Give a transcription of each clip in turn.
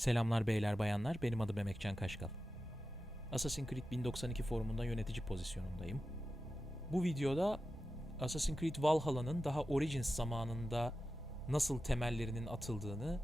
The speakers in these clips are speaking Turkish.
Selamlar beyler bayanlar, benim adım Emekcan Kaşkal. Assassin's Creed 1092 forumundan yönetici pozisyonundayım. Bu videoda Assassin's Creed Valhalla'nın daha Origins zamanında nasıl temellerinin atıldığını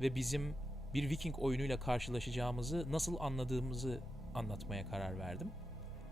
ve bizim bir Viking oyunuyla karşılaşacağımızı nasıl anladığımızı anlatmaya karar verdim.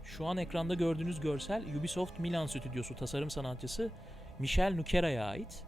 Şu an ekranda gördüğünüz görsel Ubisoft Milan stüdyosu tasarım sanatçısı Michel Nukera'ya ait.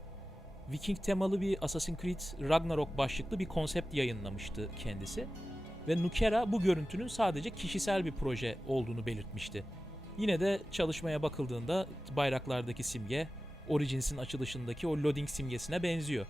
Viking temalı bir Assassin's Creed Ragnarok başlıklı bir konsept yayınlamıştı kendisi. Ve Nukera bu görüntünün sadece kişisel bir proje olduğunu belirtmişti. Yine de çalışmaya bakıldığında bayraklardaki simge Origins'in açılışındaki o loading simgesine benziyor.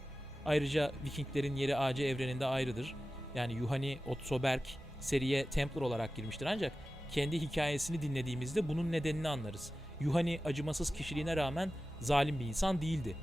Ayrıca Vikinglerin yeri AC evreninde ayrıdır. Yani Yuhani Otsoberg seriye Templar olarak girmiştir ancak kendi hikayesini dinlediğimizde bunun nedenini anlarız. Yuhani acımasız kişiliğine rağmen zalim bir insan değildi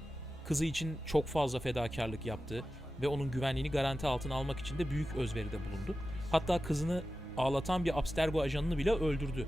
kızı için çok fazla fedakarlık yaptı ve onun güvenliğini garanti altına almak için de büyük özveride bulundu. Hatta kızını ağlatan bir Abstergo ajanını bile öldürdü.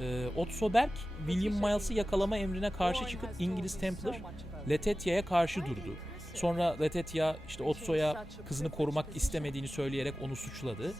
Ee, Otso Berk, William Miles'ı yakalama emrine karşı çıkıp İngiliz Templar Letetia'ya karşı durdu. Sonra Letitia işte Otso'ya kızını korumak istemediğini söyleyerek onu suçladı.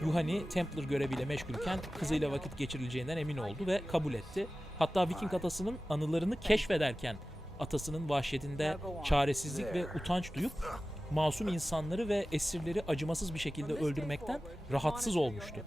Yuhani Templar göreviyle meşgulken kızıyla vakit geçirileceğinden emin oldu ve kabul etti. Hatta Viking atasının anılarını keşfederken atasının vahşetinde çaresizlik ve utanç duyup masum insanları ve esirleri acımasız bir şekilde öldürmekten rahatsız olmuştu.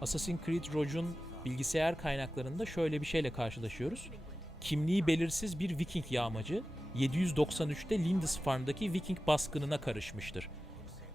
Assassin's Creed Rogue'un bilgisayar kaynaklarında şöyle bir şeyle karşılaşıyoruz. Kimliği belirsiz bir Viking yağmacı 793'te Lindisfarne'daki Viking baskınına karışmıştır.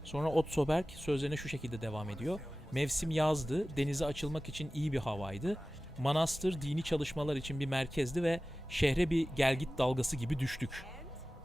Sonra Otsoberg sözlerine şu şekilde devam ediyor. Mevsim yazdı, denize açılmak için iyi bir havaydı. Manastır dini çalışmalar için bir merkezdi ve şehre bir gelgit dalgası gibi düştük.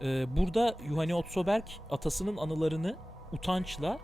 Ee, burada Yuhani Otsoberg atasının anılarını utançla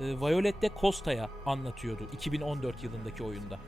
e, Violette de Costa'ya anlatıyordu 2014 yılındaki oyunda.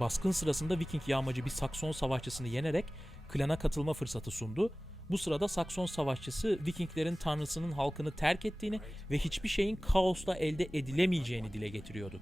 Baskın sırasında Viking yağmacı bir Sakson savaşçısını yenerek klana katılma fırsatı sundu. Bu sırada Sakson savaşçısı Vikinglerin tanrısının halkını terk ettiğini ve hiçbir şeyin kaosla elde edilemeyeceğini dile getiriyordu.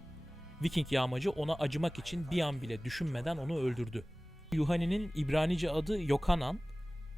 Viking yağmacı ona acımak için bir an bile düşünmeden onu öldürdü. Yuhani'nin İbranice adı Yokanan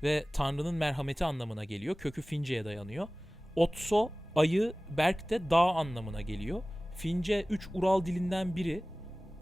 ve Tanrı'nın merhameti anlamına geliyor. Kökü Fince'ye dayanıyor. Otso, ayı, Berk de dağ anlamına geliyor. Fince 3 Ural dilinden biri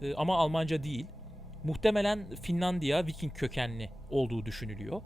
e, ama Almanca değil. Muhtemelen Finlandiya Viking kökenli olduğu düşünülüyor.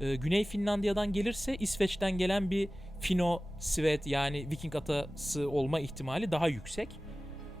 E, Güney Finlandiya'dan gelirse İsveç'ten gelen bir Fino, Svet yani Viking atası olma ihtimali daha yüksek.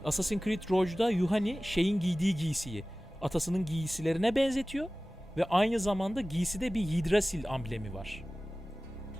Assassin's Creed Rogue'da Yuhani şeyin giydiği giysiyi atasının giysilerine benzetiyor ve aynı zamanda giyside bir Yggdrasil amblemi var.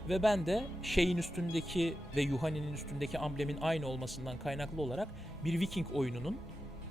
Ve ben de şeyin üstündeki ve Yuhani'nin üstündeki amblemin aynı olmasından kaynaklı olarak bir Viking oyununun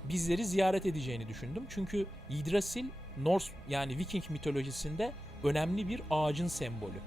bizleri ziyaret edeceğini düşündüm. Çünkü Yggdrasil Norse yani Viking mitolojisinde önemli bir ağacın sembolü.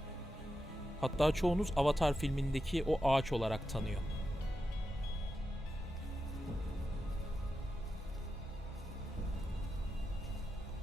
Hatta çoğunuz Avatar filmindeki o ağaç olarak tanıyor.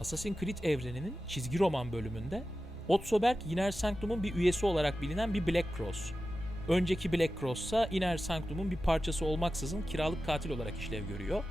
Assassin's Creed evreninin çizgi roman bölümünde Otsoberg Inner Sanctum'un bir üyesi olarak bilinen bir Black Cross. Önceki Black Cross ise Inner Sanctum'un bir parçası olmaksızın kiralık katil olarak işlev görüyor.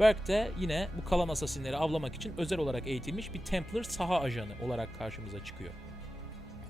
Berg de yine bu kalan asasinleri avlamak için özel olarak eğitilmiş bir Templar saha ajanı olarak karşımıza çıkıyor.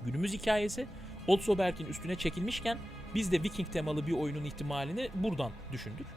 Günümüz hikayesi Otsoberg'in üstüne çekilmişken biz de Viking temalı bir oyunun ihtimalini buradan düşündük.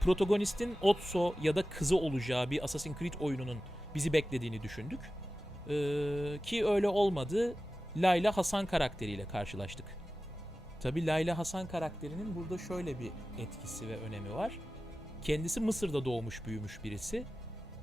Protagonistin Otso ya da kızı olacağı bir Assassin's Creed oyununun bizi beklediğini düşündük. Ee, ki öyle olmadı. Layla Hasan karakteriyle karşılaştık. Tabi Layla Hasan karakterinin burada şöyle bir etkisi ve önemi var. Kendisi Mısır'da doğmuş büyümüş birisi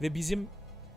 ve bizim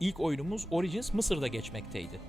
ilk oyunumuz Origins Mısır'da geçmekteydi.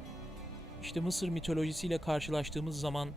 İşte Mısır mitolojisiyle karşılaştığımız zaman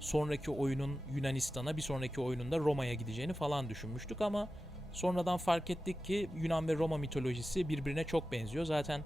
sonraki oyunun Yunanistan'a bir sonraki oyununda Roma'ya gideceğini falan düşünmüştük ama sonradan fark ettik ki Yunan ve Roma mitolojisi birbirine çok benziyor. Zaten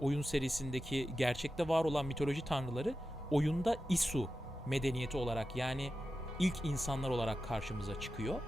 oyun serisindeki gerçekte var olan mitoloji tanrıları oyunda Isu medeniyeti olarak yani ilk insanlar olarak karşımıza çıkıyor.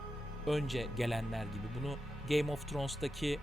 Önce gelenler gibi bunu Game of Thrones'taki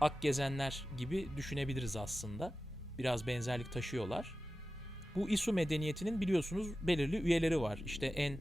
Akgezenler gibi düşünebiliriz aslında. Biraz benzerlik taşıyorlar. Bu Isu medeniyetinin biliyorsunuz belirli üyeleri var. İşte en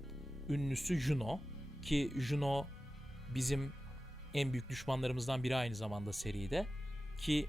ünlüsü Juno ki Juno bizim en büyük düşmanlarımızdan biri aynı zamanda seride. Ki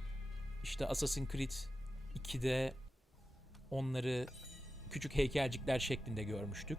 işte Assassin's Creed 2'de onları küçük heykelcikler şeklinde görmüştük.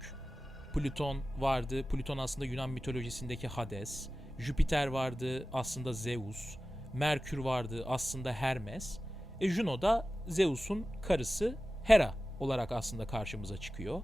Plüton vardı. Plüton aslında Yunan mitolojisindeki Hades. Jüpiter vardı aslında Zeus. Merkür vardı aslında Hermes. E Juno da Zeus'un karısı Hera olarak aslında karşımıza çıkıyor.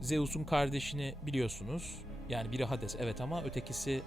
Zeus'un kardeşini biliyorsunuz. Yani biri Hades evet ama ötekisi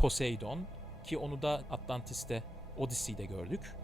Poseidon ki onu da Atlantis'te Odyssey'de gördük.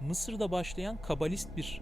Mısır'da başlayan kabalist bir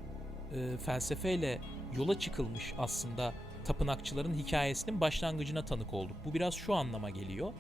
e, felsefeyle yola çıkılmış aslında tapınakçıların hikayesinin başlangıcına tanık olduk. Bu biraz şu anlama geliyor.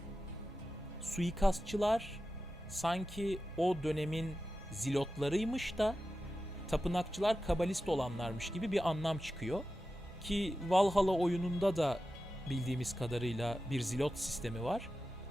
Suikastçılar sanki o dönemin zilotlarıymış da tapınakçılar kabalist olanlarmış gibi bir anlam çıkıyor. Ki Valhalla oyununda da bildiğimiz kadarıyla bir zilot sistemi var.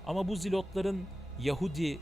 Ama bu zilotların Yahudi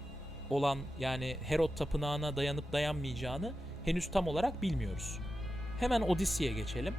olan yani Herod tapınağına dayanıp dayanmayacağını henüz tam olarak bilmiyoruz. Hemen Odyssey'e geçelim.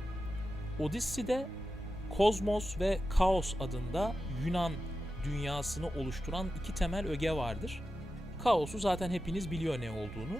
Odyssey'de Kozmos ve Kaos adında Yunan dünyasını oluşturan iki temel öge vardır. Kaos'u zaten hepiniz biliyor ne olduğunu.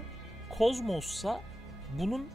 Kozmos'sa bunun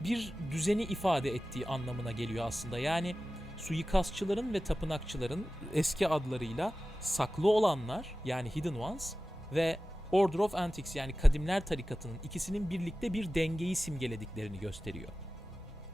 bir düzeni ifade ettiği anlamına geliyor aslında. Yani suikastçıların ve tapınakçıların eski adlarıyla saklı olanlar yani Hidden Ones ve Order of Antiques yani Kadimler Tarikatı'nın ikisinin birlikte bir dengeyi simgelediklerini gösteriyor.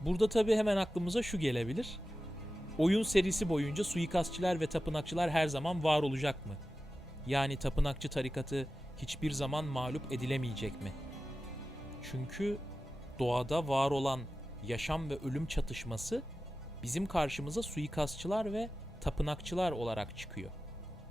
Burada tabi hemen aklımıza şu gelebilir. Oyun serisi boyunca suikastçılar ve tapınakçılar her zaman var olacak mı? Yani tapınakçı tarikatı hiçbir zaman mağlup edilemeyecek mi? Çünkü doğada var olan yaşam ve ölüm çatışması bizim karşımıza suikastçılar ve tapınakçılar olarak çıkıyor.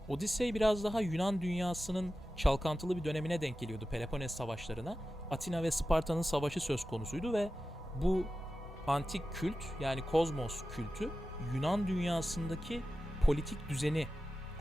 Odyssey biraz daha Yunan dünyasının çalkantılı bir dönemine denk geliyordu Peloponnes savaşlarına. Atina ve Sparta'nın savaşı söz konusuydu ve bu antik kült yani kozmos kültü Yunan dünyasındaki politik düzeni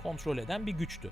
kontrol eden bir güçtü.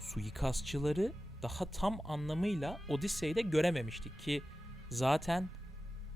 Suikastçıları daha tam anlamıyla Odyssey'de görememiştik ki zaten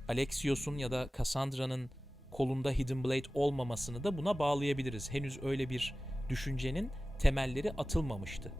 Alexios'un ya da Cassandra'nın kolunda Hidden Blade olmamasını da buna bağlayabiliriz. Henüz öyle bir düşüncenin temelleri atılmamıştı.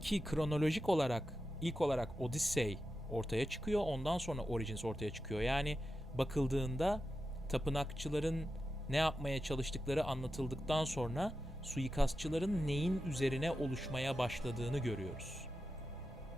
Ki kronolojik olarak ilk olarak Odyssey ortaya çıkıyor. Ondan sonra Origins ortaya çıkıyor. Yani bakıldığında tapınakçıların ne yapmaya çalıştıkları anlatıldıktan sonra suikastçıların neyin üzerine oluşmaya başladığını görüyoruz.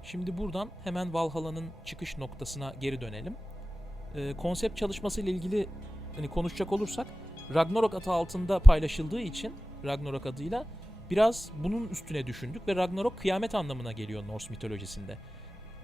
Şimdi buradan hemen Valhalla'nın çıkış noktasına geri dönelim. Ee, konsept çalışması ile ilgili hani konuşacak olursak Ragnarok adı altında paylaşıldığı için Ragnarok adıyla biraz bunun üstüne düşündük ve Ragnarok kıyamet anlamına geliyor Norse mitolojisinde.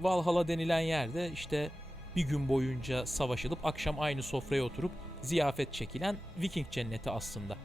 Valhalla denilen yerde işte bir gün boyunca savaşılıp akşam aynı sofraya oturup ziyafet çekilen Viking cenneti aslında.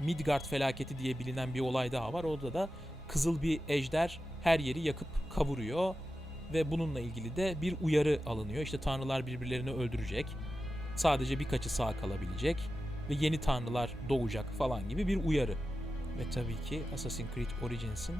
Midgard felaketi diye bilinen bir olay daha var. Orada da kızıl bir ejder her yeri yakıp kavuruyor ve bununla ilgili de bir uyarı alınıyor. İşte tanrılar birbirlerini öldürecek. Sadece birkaçı sağ kalabilecek ve yeni tanrılar doğacak falan gibi bir uyarı. Ve tabii ki Assassin's Creed Origins'in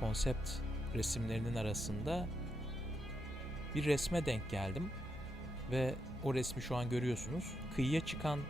konsept resimlerinin arasında bir resme denk geldim ve o resmi şu an görüyorsunuz. Kıyıya çıkan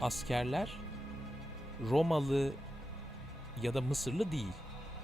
askerler Romalı ya da Mısırlı değil.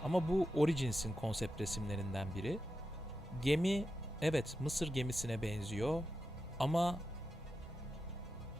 Ama bu Origins'in konsept resimlerinden biri. Gemi evet Mısır gemisine benziyor ama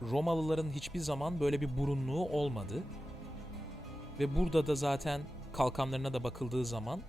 Romalıların hiçbir zaman böyle bir burunluğu olmadı. Ve burada da zaten kalkanlarına da bakıldığı zaman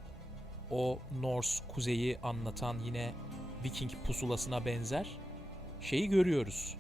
o Norse kuzeyi anlatan yine Viking pusulasına benzer şeyi görüyoruz.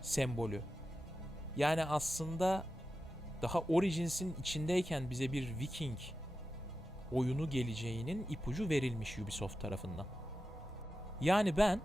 Sembolü. Yani aslında daha Origins'in içindeyken bize bir Viking oyunu geleceğinin ipucu verilmiş Ubisoft tarafından. Yani ben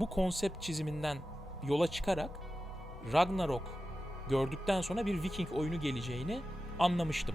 bu konsept çiziminden yola çıkarak Ragnarok gördükten sonra bir Viking oyunu geleceğini anlamıştım.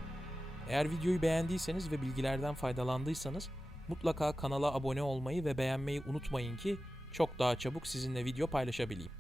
Eğer videoyu beğendiyseniz ve bilgilerden faydalandıysanız mutlaka kanala abone olmayı ve beğenmeyi unutmayın ki çok daha çabuk sizinle video paylaşabileyim.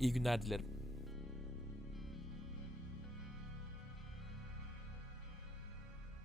İyi günler dilerim.